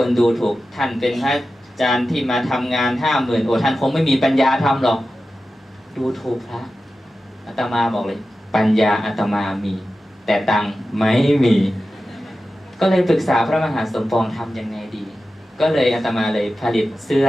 คนดูถูกท่านเป็นพระอาจารย์ที่มาทำงานห้าหมื่นโอ้ท่านคงไม่มีปัญญาทำหรอก ดูถูกพระอาตมาบอกเลย ปัญญาอาตมามี แต่ตังค์ไม่มี ก็เลยปรึกษาพระมหาสมปองทำยังไงดี ก็เลยอาตมาเลยผลิตเสื้อ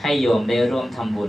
ให้โยมได้ร่วมทำบุญ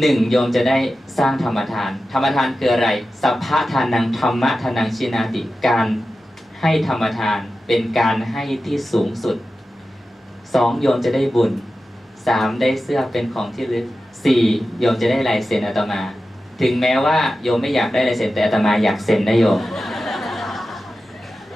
หนึ่งโยมจะได้สร้างธรรมทาน ธรรมทานคืออะไร สัพพะทานังธรรมะทานังชินาติการให้ธรรมทานเป็นการให้ที่สูงสุดสองโยมจะได้บุญสามได้เสื้อเป็นของที่ระลึกสี่โยมจะได้ลายเซ็นอาตมา ถึงแม้ว่าโยมไม่อยากได้ลายเซ็นแต่อาตมาอยากเซ็นนะโยม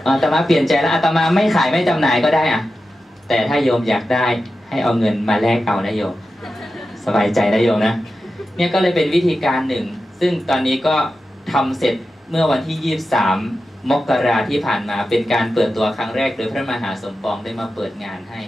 อาตมาเปลี่ยนใจแล้วอาตมาไม่ขายไม่จำหน่ายก็ได้อะแต่ถ้าโยมอยากได้ให้เอาเงินมาแลกเอานะโยม สบายใจนะโยมนะ เนี่ยก็เลยเป็นวิธีการหนึ่ง ซึ่งตอนนี้ก็ทำเสร็จเมื่อวันที่ 23 มกราที่ผ่านมาเป็นการเปิดตัวครั้งแรก โดยพระมหาสมปองได้มาเปิดงานให้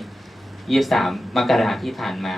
23 มกราที่ผ่านมา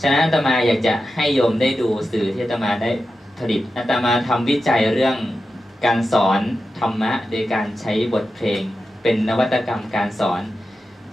ฉะนั้นอาตมาอยากจะให้โยมได้ดูสื่อที่อาตมาได้ผลิตอาตมาทำวิจัยเรื่องการสอนธรรมะ โดยการใช้บทเพลง เป็นนวัตกรรมการสอน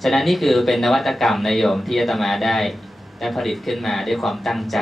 ฉะนั้นนี่คือเป็นนวัตกรรมนโยมที่อาตมาได้ได้ผลิตขึ้นมาด้วยความตั้งใจ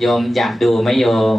โยมอยากดูไหมโยม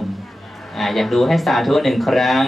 ออยากดูให้สาธุหนึ่งครั้ง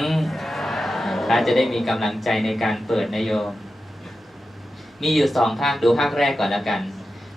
พระจะได้มีกำลังใจในการเปิดนะโยม มีอยู่สองภาคดูภาคแรกก่อนแล้วกัน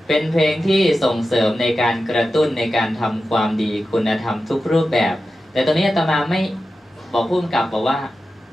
เป็นเพลงที่ส่งเสริมในการกระตุ้นในการทำความดีคุณธรรมทุกรูปแบบ แต่ตรงนี้อาตมาไม่บอกพุ่มกับบอกว่า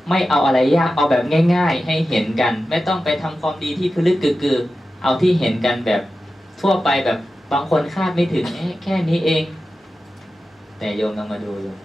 ไม่เอาอะไรยากเอาแบบง่าย ๆ ให้เห็นกัน ไม่ต้องไปทำความดีที่พลึกกึกๆเอาที่เห็นกันแบบทั่วไปแบบบางคนคาดไม่ถึงแค่นี้เอง แต่โยมต้องมาดูโยม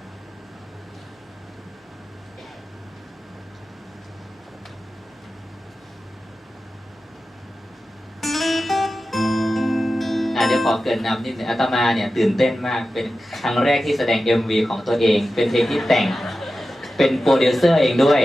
เดี๋ยวขอเกินนำนิดนึงอาตมาเนี่ยตื่นเต้นมากเป็นครั้งแรกที่แสดง MV ของตัวเอง เป็นเพลงที่แต่ง เป็นโปรดิวเซอร์เองด้วย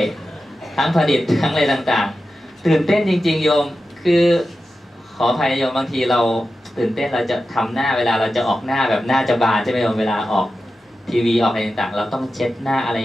ทั้งผลิตทั้งอะไรต่างๆ ตื่นเต้นจริง ๆ โยมคือขออภัยโยมบางทีเราตื่นเต้นเราจะทำหน้าเวลาเราจะออกหน้าแบบหน้าจะบานใช่ไหมโยมเวลาออก ทีวีออกอะไรต่างๆ เราต้องเช็ดหน้าอะไร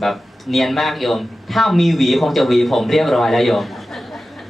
แบบเนียนมากโยม ถ้ามีหวีคงจะหวีผมเรียบร้อยแล้วโยม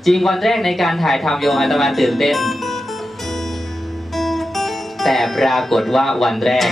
จริงวันแรกในการถ่ายทำโยมอาตมาตื่นเต้น แต่ปรากฏว่าวันแรก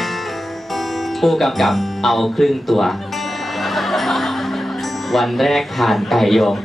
ผู้กำกับเอาครึ่งตัว วันแรกผ่านไปโยม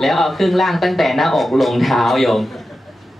แล้วเอาครึ่งล่างตั้งแต่หน้าอกลงเท้าโยม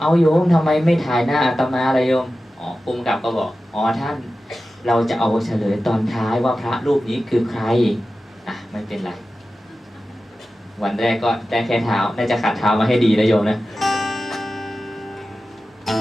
เอาโยมทำไมไม่ถ่ายหน้าอาตมาเลยโยมอ๋อภูมิกับก็บอกอ๋อท่าน เราจะเอาเฉลยตอนท้ายว่าพระรูปนี้คือใคร อะไม่เป็นไร วันแรกก็ได้แค่เท้า น่าจะขัดเท้ามาให้ดีนะโยมนะ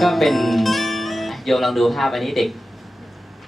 ก็เป็นโยมลองดูภาพอันนี้เด็ก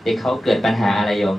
เด็กเขาเกิดปัญหาอะไรโยม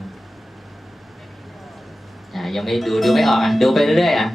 อ่ายังไม่ดูดูไม่ออกอะ ดูไปเรื่อยๆอะ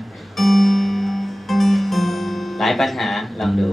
หลายปัญหาลองดู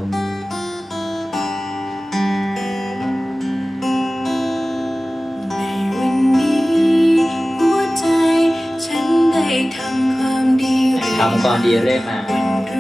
ความดีเรื่อยมา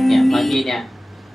เนี่ยบางทีเนี่ย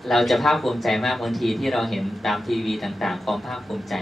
เราจะภาคภูมิใจมากบางทีที่เราเห็นตามทีวีต่างๆความภาคภูมิใจ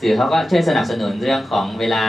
สื่อเขาก็ช่วยสนับสนุนเรื่องของเวลา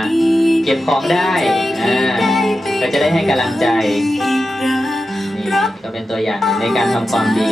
เก็บของได้อ่าก็จะได้ให้กำลังใจนี่ก็เป็นตัวอย่างหนึ่งในการทำความดี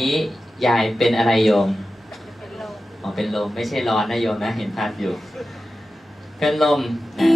นี้ยายเป็นอะไรโยมอ๋อเป็นลมไม่ใช่ร้อนนะโยมนะ เห็นภาพอยู่ เป็นลม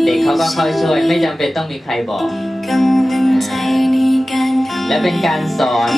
เด็กเขาก็ค่อยช่วย ไม่จำเป็นต้องมีใครบอกกำลังใจในการทำและเป็นการสอน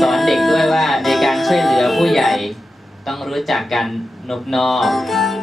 สอนเด็กด้วยว่าในการช่วยเหลือผู้ใหญ่ต้องรู้จักกันนบนอบ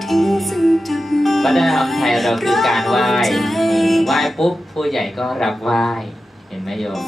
ถึงซึ่งจุดวัฒนธรรมไทยเราคือการไหว้ไหว้ปุ๊บผู้ใหญ่ก็รับไหว้ เห็นไหมโยม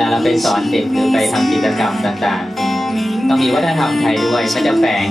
ล้วเวลาเราไปสอนเด็กหรือไปทำกิจกรรมต่างๆ ต้องมีวัฒนธรรมไทยด้วยมันจะแฝง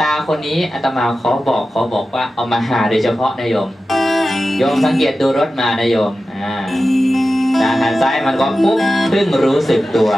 ตาคนนี้อาตมาขอบอกขอบอกว่าเอามาหาโดยเฉพาะนะโยมโยมสังเกตดูรถมานะโยมอ่าตาหันซ้ายมันก็ปุ๊บเพิ่งรู้สึกตัว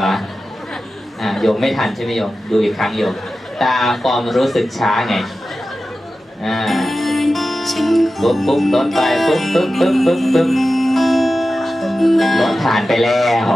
อ่าโยมไม่ทันใช่ไหมโยมดูอีกครั้งโยมตาความรู้สึกช้าไงอ่าปุ๊บปุ๊บรถไปปุ๊บปุ๊บปุ๊บปุ๊บปุ๊บ รถผ่านไปแล้ว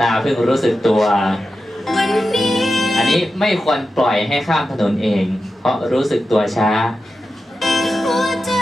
ตาเพิ่งรู้สึกตัววันนี้อันนี้ไม่ควรปล่อยให้ข้ามถนนเอง เพราะรู้สึกตัวช้าหัวใจ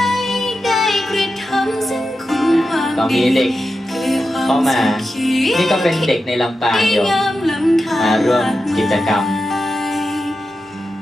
ได้กระทำซึ่งคุณความก็มีเด็กคือความเข้ามาสุขีนี่ก็เป็นเด็กในลำปางโยมงามล้ำค่มาร่วมกิจกรรม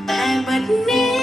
แต่บัดนี้ฉัน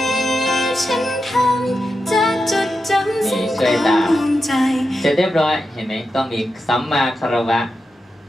ร็จเรียบร้อยเห็นไหมต้องมีสัมมาคารวะ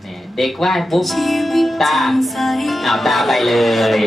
เนี่ยเด็กไหว้ปุ๊บตาแจ่มใสอ้าวตาไปเลย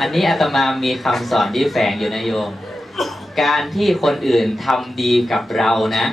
อันนี้อาตมามีคำสอนที่แฝงอยู่นะโยม การที่คนอื่นทำดีกับเรานะ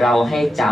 เราให้จ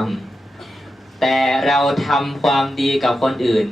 ำแต่เราทำความดีกับคนอื่น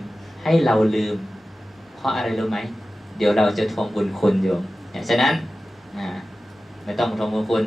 ให้เราลืม เพราะอะไรรู้ไหมเดี๋ยวเราจะทวงบุญคุณโยมฉะนั้นไม่ต้องทวงบุญคุณ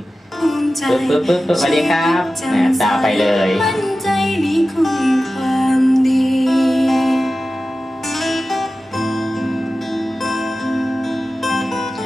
ปึ๊บปึ๊บปึ๊บปึ๊บสวัสดีครับแหมตาไปเลยมั่นใจในคุณความดี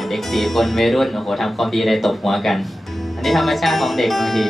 เด็กสี่คนวัยรุ่นโอ้โหทำความดีอะไรตบหัวกัน อันนี้ธรรมชาติของเด็กบางที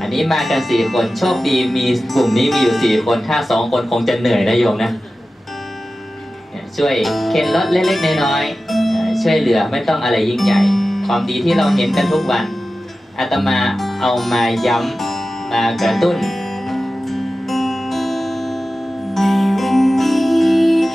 อันนี้มากันสี่คนโชคดีมีกลุ่มนี้มีอยู่สี่คนถ้าสองคนคงจะเหนื่อยนะโยมนะช่วยเข็นรถเล็กๆน้อยๆ ช่วยเหลือไม่ต้องอะไรยิ่งใหญ่ ความดีที่เราเห็นกันทุกวันอาตมาเอามาย้ำมากระตุ้น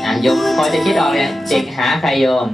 นะโยมพอจะคิดออกเนี่ยเด็กหาใครโยม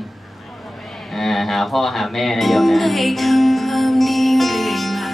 อ่าหาพ่อหาแม่นะโยมนะความเรื่อยมา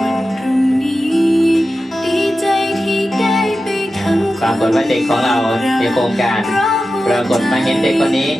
วันพรุ่งนี้ดีใจที่ได้ไปทำปรากฏว่าเด็กของเราในโครงการ ปรากฏมาเห็นเด็กคนนี้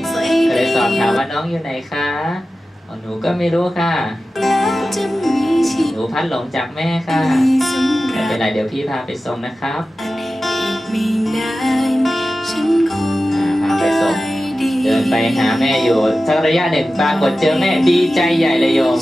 ก็เลยสอบถามว่าน้องอยู่ไหนคะหนูก็ไม่รู้ค่ะ หนูพัดหลงจากแม่ค่ะไม่เป็นไรเดี๋ยวพี่พาไปส่งนะครับพาไปส่งเดินไปหาแม่อยู่สักระยะหนึ่งปรากฏเจอแม่ดีใจใหญ่เลยโยม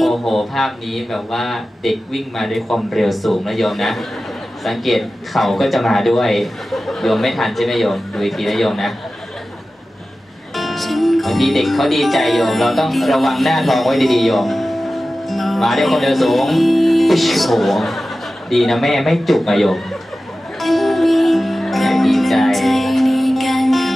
โอ้โห ภาพนี้แบบว่าเด็กวิ่งมาด้วยความเร็วสูงนะโยมนะ สังเกตเข่าก็จะมาด้วยโยมไม่ทันใช่ไหมโยมดูอีกทีนะโยมนะบางทีเด็กเขาดีใจโยม เราต้องระวังหน้าท้องไว้ดีๆโยม มาด้วยควคนเดียวสูงโอ้โหดีนะแม่ไม่จุกอะโยม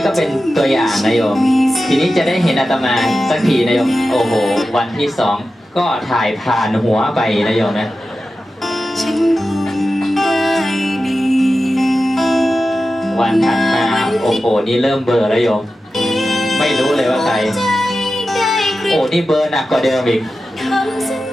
นี้ก็เป็นตัวอย่างนะโยม ทีนี้จะได้เห็นอาตมาสักทีนะโยม โอ้โห วันที่สองก็ถ่ายผ่านหัวไปนะโยมนะวันถัดมาโอ้โหนี่เริ่มเบอร์แล้วโยม ไม่รู้เลยว่าใครใจได้กระโอ้นี่เบอร์หนักกว่าเดิมอีก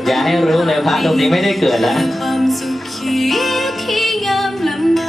อย่าให้รู้เลยพระตรูปนี้ไม่ได้เกิดแล้ว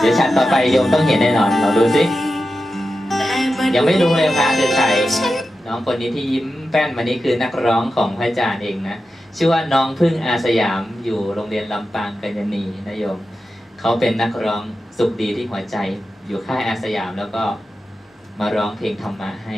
เดี๋ยวฉันต่อไปโยมต้องเห็นแน่นอนเราดูสิ ยังไม่รู้เลยพระคือใครฉันน้องคนนี้ที่ยิ้มแป้นมานี่คือนักร้องของพระอาจารย์เองนะชื่อว่าน้องพึ่งอาสยามอยู่โรงเรียนลำปางกัญญาณีนะโยมเขาเป็นนักร้องสุขดีที่หัวใจ อยู่ค่ายอาสยามแล้วก็มาร้องเพลงธรรมะให้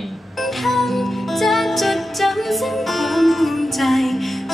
ทำจะจดจำซึ่งความภูมิใจ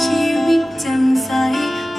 ชีวิตแจ่มใส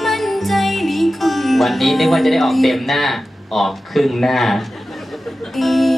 มั่นใจในคุณวันนี้นึกว่าจะได้ออกเต็มหน้าออกครึ่งหน้าดีแต่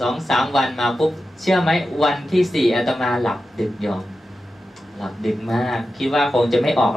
สองสามวันมาปุ๊บเชื่อไหมวันที่สี่อาตมาหลับดึกยอมหลับดึกมาก คิดว่าคงจะไม่ออก